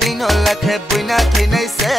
দিন লাখে বইনা থিনাইছে